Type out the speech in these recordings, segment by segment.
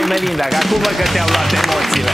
Hai, Melinda, că acum că te-au luat emoțiile.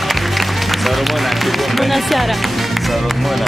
Să rămână, cu bun Bună venit. seara! Să rămână.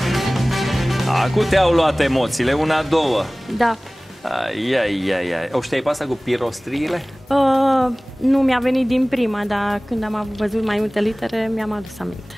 Acum te-au luat emoțiile, una, două. Da. Ai, ai, ai, ai. O știai pe asta cu pirostriile? Uh, nu mi-a venit din prima, dar când am văzut mai multe litere, mi-am adus aminte.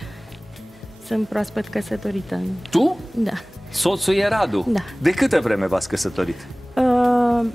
Sunt proaspăt căsătorită. Tu? Da. Soțul e Radu. Da. De câtă vreme v-ați căsătorit? Uh,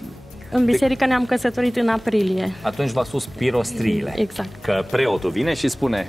în biserică ne-am căsătorit în aprilie. Atunci v-a sus pirostriile. Exact. Că preotul vine și spune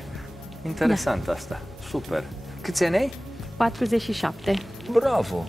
Interesant asta, super. Câți ani ai? 47. Bravo!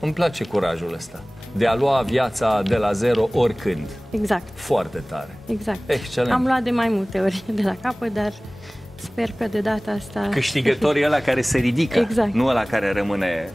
Îmi place curajul ăsta. De a lua viața de la zero oricând. Exact. Foarte tare. Exact. Excelent. Am luat de mai multe ori de la capăt, dar sper că de data asta... Câștigătorul e ăla care se ridică, Exact. nu ăla care rămâne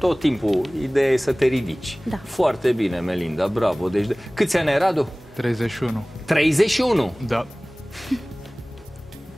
tot timpul. Ideea e să te ridici. Da. Foarte bine, Melinda, bravo. Deci, de... câți ani ai, Radu? 31. 31. Da.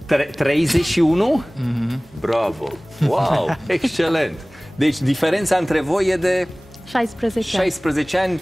Tre- 31? Mm-hmm. Bravo. Wow, excelent. Deci diferența între voi e de 16 ani. 16 ani,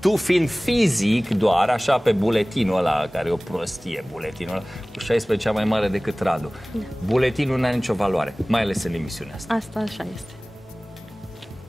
tu fiind fizic doar, așa pe buletinul ăla, care e o prostie, buletinul ăla, cu 16 ani mai mare decât Radu. Da. Buletinul nu are nicio valoare, mai ales în emisiunea asta. Asta așa este.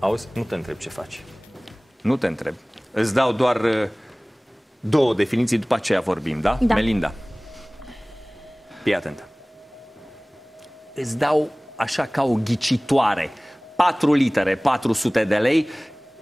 Auzi, nu te întreb ce faci. Nu te întreb. Îți dau doar uh, două definiții, după aceea vorbim, da? Da. Melinda. Fii atentă. Îți dau așa ca o ghicitoare. 4 litere, 400 de lei.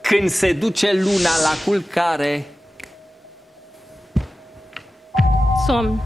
Când se duce luna la culcare, Somn.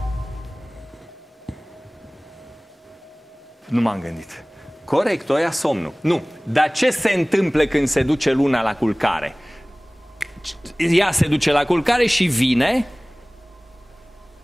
nu m-am gândit. Corect, o ia somnul. Nu. Dar ce se întâmplă când se duce luna la culcare? Ea se duce la culcare și vine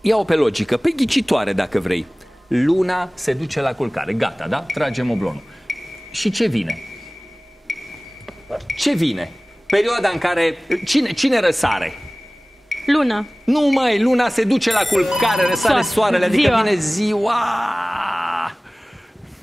Ia-o pe logică, pe ghicitoare dacă vrei Luna se duce la culcare, gata, da? Tragem oblonul Și ce vine? Ce vine? Perioada în care... Cine, cine răsare? Lună. Nu mai, luna se duce la culcare, răsare Soare, soarele, adică ziua. vine ziua.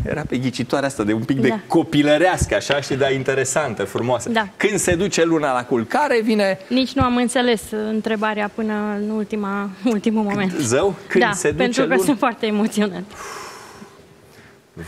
Era pe ghicitoarea asta de un pic de Da. copilărească, așa, și dar interesantă, frumoasă. Da. Când se duce luna la culcare, vine Nici nu am înțeles întrebarea până în ultima, ultimul moment. zău. Când da, se duce pentru că luna... sunt foarte emoționat.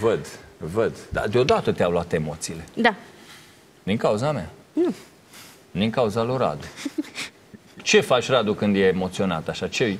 Văd, văd. Dar deodată te-au luat emoțiile. Da. Din cauza mea? Nu. Din cauza lui Radu. Ce faci, Radu, când e emoționat așa? ce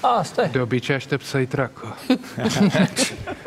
Asta e. De obicei aștept să-i treacă.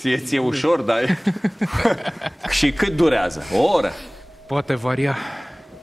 Ție, ție ușor, dar... și cât durează? O oră? Poate varia.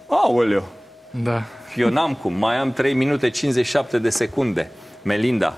Aoleu! Da. Eu n-am cum, mai am 3 minute 57 de secunde. Melinda,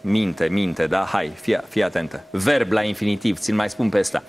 minte, minte, da? Hai, fii, fii atentă. Verb la infinitiv, ți-l mai spun pe ăsta.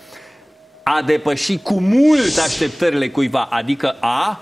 A depăși cu mult așteptările cuiva, adică a...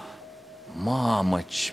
Mamă, ce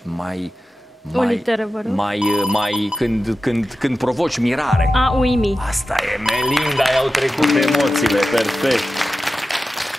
mai... O mai, literă, vă rog. mai, mai când, când, când provoci mirare. A uimi. Asta e, Melinda, i-au trecut emoțiile, perfect.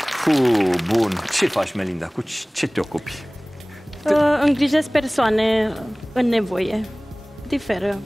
Fu, bun. Ce faci, Melinda? Cu ce, ce te ocupi? Uh, îngrijesc persoane în nevoie. Diferă.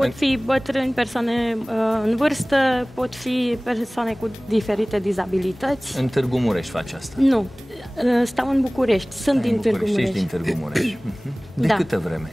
Pot În- fi bătrâni, persoane uh, în vârstă, pot fi persoane cu diferite dizabilități. În Târgu Mureș faci asta. Nu. Uh, Stau în București. Sunt În din Târgu București, Mureș. ești din Târgu Mureș. Mhm. De Da. câtă vreme?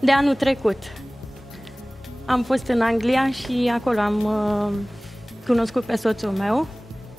De anul trecut. Am fost în Anglia și acolo am uh, cunoscut pe soțul meu.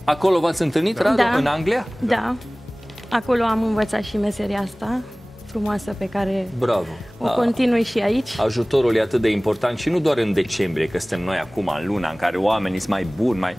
Acolo v-ați întâlnit, Radu, Da. în Anglia? Da. Acolo am învățat și meseria asta frumoasă pe care Bravo. o Da. continui și aici. Ajutorul e atât de important și nu doar în decembrie, că suntem noi acum în luna în care oamenii sunt mai buni, mai...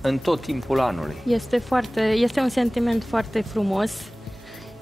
în tot timpul anului. Este, foarte, este un sentiment foarte frumos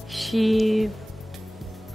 și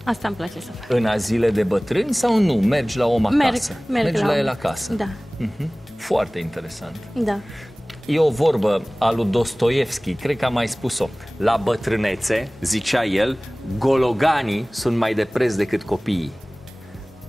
asta îmi place să fac. În azile de bătrâni sau nu? Mergi la om acasă? Merg, merg Mergi la la om. el acasă? Da, Mhm. Foarte interesant. da. E o vorbă a lui Dostoevski, cred că am mai spus-o. La bătrânețe, zicea el, gologanii sunt mai de preț decât copiii.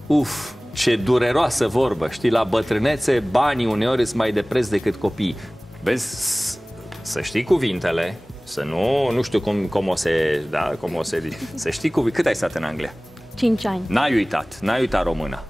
Uf, ce dureroasă vorbă, știi, la bătrânețe banii uneori sunt mai de preț decât copiii. Vezi, s- să știi cuvintele, să nu, nu știu cum, cum o se, da, cum o se, să știi cuvintele. Cât ai stat în Anglia? 5 ani. N-ai uitat, n-ai uitat româna.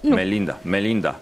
Nu. Melinda, Melinda,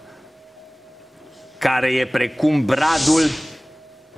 care e precum bradul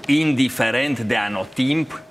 indiferent de anotimp,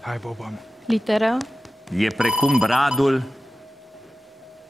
Hai, Boban. Literă E precum bradul.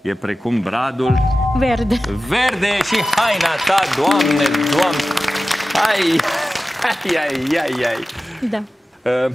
E precum bradul. Verde. Verde și haina ta, doamne, doamne. Ai, ai, ai, ai, ai. Da. Uh,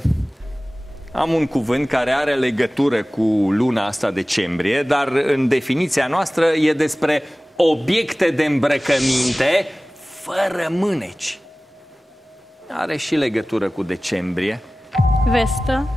am un cuvânt care are legătură cu luna asta decembrie, dar în definiția noastră e despre obiecte de îmbrăcăminte fără mâneci. Are și legătură cu decembrie. Vestă.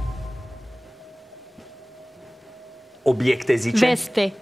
Obiecte, zice? Veste.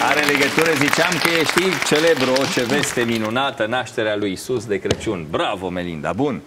Are legătură, ziceam că e, știi, celebru, o ce veste minunată, nașterea lui Isus de Crăciun. Bravo, Melinda, bun.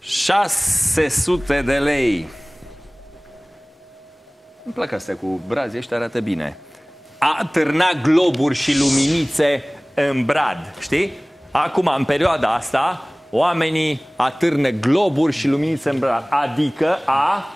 600 de lei. Îmi plac astea cu brazi, ăștia arată bine. A târna globuri și luminițe în brad, știi? Acum, în perioada asta, oamenii atârnă globuri și luminițe în brad. Adică a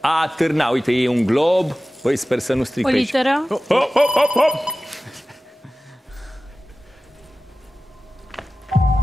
a târna. Uite, e un glob. Păi, sper să nu stric O pe aici. literă. Hop, hop, hop, hop.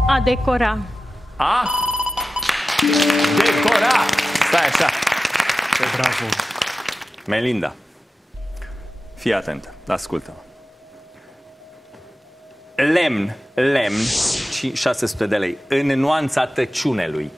A decora. A decora. Stai așa. Bravo. Melinda, fii atentă, ascultă Lemn, lemn, ci- 600 de lei, în nuanța tăciunelui.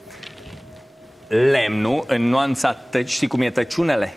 Lemnul, în nuanța tăci, știi cum e tăciunele?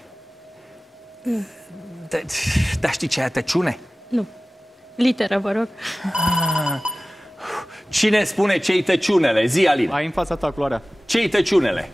Tă- Da, știi ce e tăciune? Nu. Literă, vă rog. Cine spune ce-i tăciunele? Zi, Alin. Ai în fața ta culoarea. Ce-i tăciunele?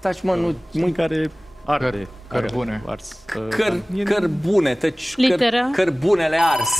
Taci, mă, nu... Cel care arde. Căr- care cărbune. Ars. Căr, E- cărbune, tăci, Literă. căr, cărbunele ars.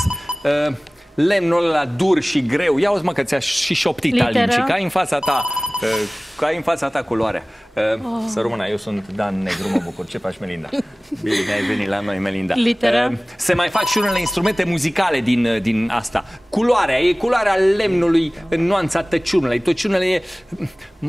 Uh, lemnul ăla dur și greu. Ia uzi mă că ți-a și șoptit Literă. Alinci, că ai în fața ta, uh, că ai în fața ta culoarea. Uh, oh. Să rămână, eu sunt Dan Negru, mă bucur. Ce faci, Melinda? Bine ai venit la noi, Melinda. Literă. Uh, se mai fac și unele instrumente muzicale din, uh, din asta. Culoarea, e culoarea lemnului în nuanța tăciunului. Tăciunele e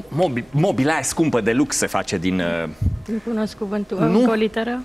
mobil, mobila aia scumpă de lux se face din... Uh, Nu cunosc cuvântul. Nu? Încă o literă.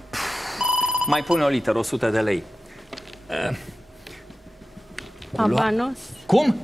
mai pune o literă, 100 de lei. Abanos. Cum?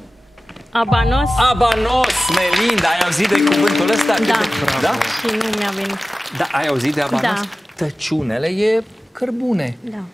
Abanos. Abanos, Melinda, ai auzit de cuvântul ăsta? Da. Da? Și nu mi-a venit. Da, ai auzit de abanos? Da. Tăciunele e cărbune. Da.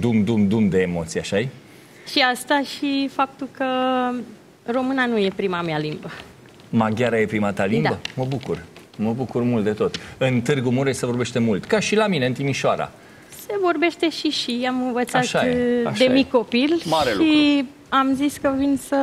Dum, dum, dum de emoții, așa -i? Și asta și faptul că româna nu e prima mea limbă. Maghiara e prima ta limbă? Da. Mă bucur. Mă bucur mult de tot. În Târgu Mureș se vorbește mult. Ca și la mine, în Timișoara. Se vorbește și și. Am învățat Așa e, uh, așa de e. mic copil Mare și am zis că vin să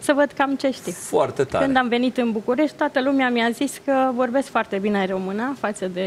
să văd cam ce știu. Foarte tare. Când am venit în București, toată lumea mi-a zis că vorbesc foarte bine româna față de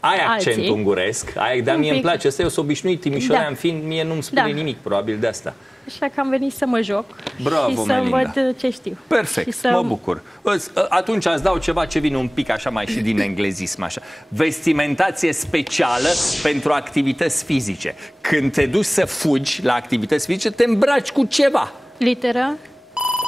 Ai alții. accent unguresc, ai, dar Un mie îmi pic. place. Asta eu sunt obișnuit timișorean Da. fiind, mie nu-mi spune Da. nimic probabil de asta. Așa că am venit să mă joc Bravo, și să Melinda. văd ce știu. Perfect, Și să... mă bucur. Îți- Atunci îți dau ceva ce vine un pic așa mai și din englezism așa. Vestimentație specială pentru activități fizice. Când te duci să fugi la activități fizice, te îmbraci cu ceva. Literă,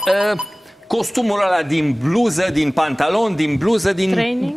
Uh, costumul ăla din bluză, din pantalon, din bluză, din... training.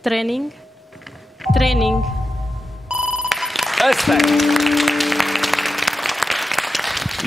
Training. Training. Ăsta e.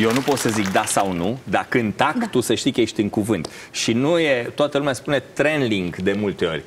Eu nu pot să zic da sau nu, dar când tac, da. tu să știi că ești în cuvânt. Și nu e, toată lumea spune training de multe ori.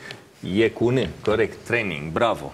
E cu un N, corect, training, bravo.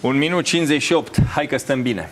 Un minut 58, hai că stăm bine.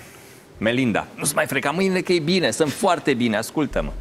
Melinda, nu-ți mai freca mâinile că e bine, sunt foarte bine, ascultă-mă.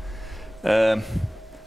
Uh,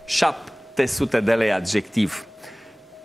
700 de lei adjectiv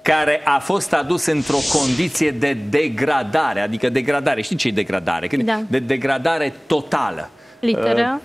care a fost adus într-o condiție de degradare, adică degradare, știi ce e degradare? Când Da. De degradare totală. Literă,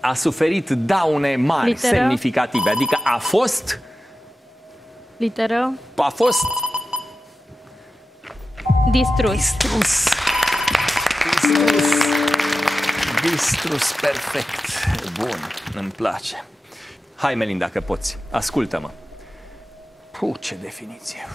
A suferit daune mari, Literă. semnificative, adică a fost, literă, a fost distrus. distrus. Distrus. Distrus, perfect. Bun, îmi place. Hai, Melinda, că poți. Ascultă-mă. Puh, ce definiție.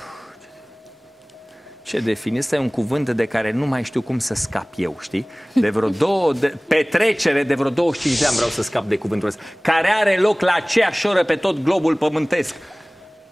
Ce definiție. Ăsta e un cuvânt de care nu mai știu cum să scap eu, știi? De vreo două, de, petrecere de vreo 25 de ani vreau să scap de cuvântul ăsta. Care are loc la aceeași oră pe tot globul pământesc.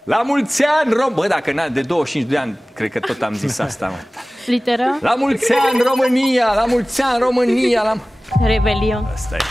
La mulți ani, rom... Bă, dacă n de 25 de ani, cred că tot am zis asta, mă. Literă, La mulți ani, România! La mulți ani, România! La... revelion. Asta e.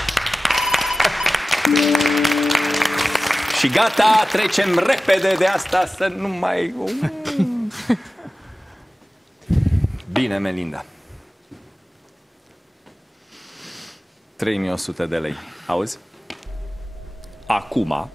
Și gata, trecem repede de asta să nu mai... Bine, Melinda. 3100 de lei. Auzi? Acum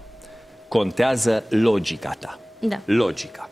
contează logica ta. Da. Logica.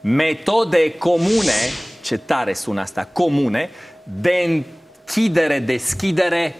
Metode comune, ce tare sună asta, comune, de închidere-deschidere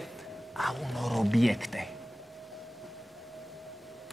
a unor obiecte.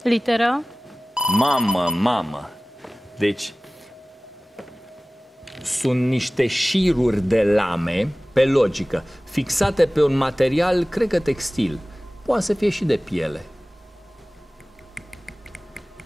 Literă. Mamă, mamă. Deci, sunt niște șiruri de lame, pe logică, fixate pe un material, cred că textil. Poate să fie și de piele.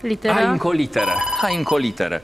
Literă. Hai încă o literă, hai încă o literă.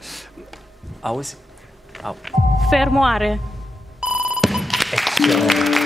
Auzi? Au. Fermoare. Excelent.